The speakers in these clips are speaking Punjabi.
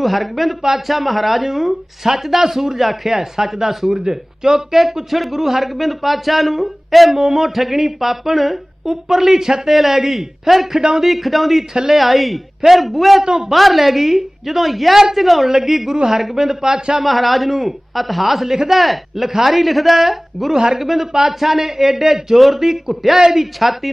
ਗੁਰੂ ਹਰਗੋਬਿੰਦ ਪਾਤਸ਼ਾਹ ਮਹਾਰਾਜ ਨੂੰ ਸੱਚ ਦਾ ਸੂਰਜ ਆਖਿਆ ਸੱਚ ਦਾ ਸੂਰਜ। ਚੁੱਕ ਕੇ ਕੁਛੜ ਗੁਰੂ ਹਰਗੋਬਿੰਦ ਪਾਤਸ਼ਾਹ ਨੂੰ, ਇਹ ਮੋਮੋ ਠਗਣੀ ਪਾਪਣ ਉੱਪਰਲੀ ਛੱਤੇ ਲੈ ਗਈ। ਫਿਰ ਖਡਾਉਂਦੀ ਖਡਾਉਂਦੀ ਥੱਲੇ ਆਈ। ਫਿਰ ਬੂਹੇ ਤੋਂ ਬਾਹਰ ਲੈ ਗਈ। ਜਦੋਂ ਯਾਰ ਚਗਾਉਣ ਲੱਗੀ, ਗੁਰੂ ਹਰਗੋਬਿੰਦ ਪਾਤਸ਼ਾਹ ਮਹਾਰਾਜ ਨੂੰ ਇਤਿਹਾਸ ਲਿਖਦਾ ਹੈ, ਲਖਾਰੀ ਲਿਖਦਾ ਹੈ, ਗੁਰੂ ਹਰਗੋਬਿੰਦ ਪਾਤਸ਼ਾਹ ਨੇ ਏਡੇ ਜ਼ੋਰ ਦੀ ਕੁੱਟਿਆ ਇਹਦੀ ਛਾਤੀ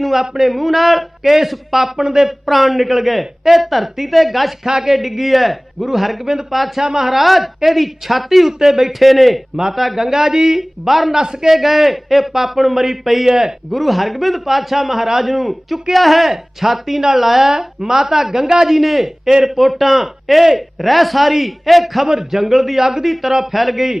ਨੂੰ ਆਪਣੇ ਮੂੰਹ ਨਾਲ ਕਿ ਇਸ ਪਾਪਣ ਦੇ ਪ੍ਰਾਣ ਨਿਕਲ ਗਏ। ਇਹ ਧਰਤੀ ਤੇ ਗਸ਼ ਖਾ ਕੇ ਡਿੱਗੀ ਹੈ। ਗੁਰੂ ਹਰਗੋਬਿੰਦ ਪਾਤਸ਼ਾਹ ਮਹਾਰਾਜ ਇਹਦੀ ਛਾਤੀ ਉੱਤੇ ਬੈਠੇ ਨੇ। ਮਾਤਾ ਗੰਗਾ ਜੀ ਬਾਹਰ ਨੱਸ ਕੇ ਗਏ, ਇਹ ਪਾਪਣ ਮਰੀ ਪਈ ਹੈ। ਗੁਰੂ ਹਰਗੋਬਿੰਦ ਪਾਤਸ਼ਾਹ ਮਹਾਰਾਜ ਨੂੰ ਚੁੱਕਿਆ ਹੈ, ਛਾਤੀ ਨਾਲ ਲਾਇਆ। ਮਾਤਾ ਗੰਗਾ ਜੀ ਨੇ ਇਹ ਰਿਪੋਰਟਾਂ ਇਹ ਰਹਿ ਸਾਰੀ, ਇਹ ਖਬਰ ਜੰਗਲ ਦੀ ਅੱਗ ਦੀ ਤਰ੍ਹਾਂ ਫੈਲ ਗਈ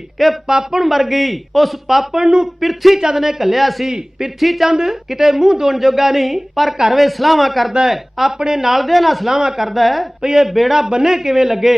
ਕਿ ਪਾਪਣ ਮਰ ਗਈ। ਉਸ ਪਾਪਣ ਨੂੰ ਪਿਰਥੀ ਚੰਦ ਨੇ ਘੱਲਿਆ ਸੀ। ਪਿਰਥੀ ਚੰਦ ਕਿਤੇ ਮੂੰਹ ਦੋਣ ਜੋਗਾ ਨਹੀਂ, ਪਰ ਘਰ ਵਿੱਚ ਸਲਾਹਾਂ ਕਰਦਾ ਹੈ। ਆਪਣੇ ਨਾਲ ਦੇ ਨਾਲ ਸਲਾਹਾਂ ਕਰਦਾ ਹੈ ਵੀ ਇਹ ਬੇੜਾ ਬੰਨੇ ਕਿਵੇਂ ਲੱਗੇ।